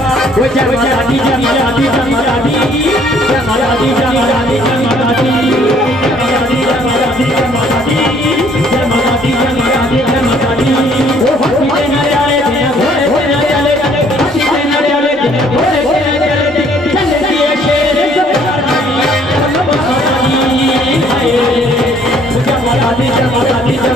Whichever, whichever, whichever, whichever, whichever, whichever, whichever,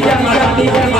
Thank you.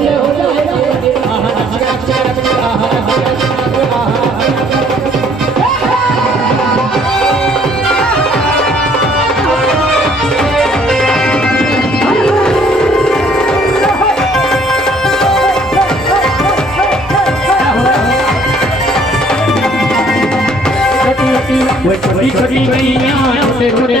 छोटी गैया छोटे छोटे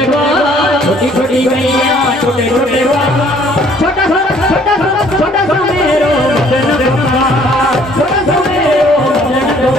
छोटी छोटी गैया छोटे छोटे छोटा घर छोटा घर छोटा घर मेरो छोटा घर मेरो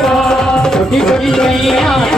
छोटी छोटी गैया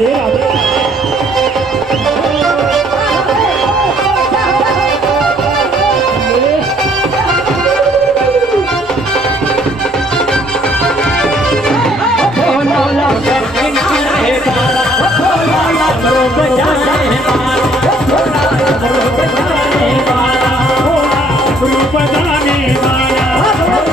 राधे राधे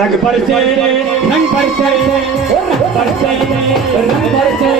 रंग बरसे रंग बरसे रंग बरसे रंग बरसे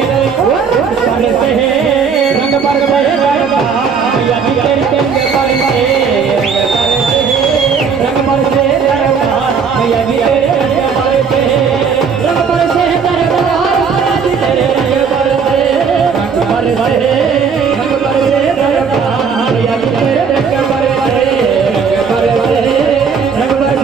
रंग बरसे रंग बरसे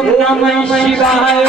शिवाय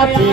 नाची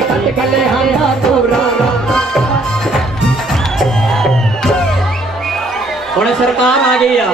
सरकार आ गई है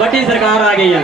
बटी सरकार आ गई है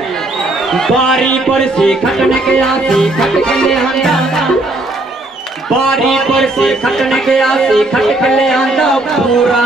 बारी पर से खटने के आसी खटखले हमारा बारी पर से खटने के आसी खटखले हमारा पूरा।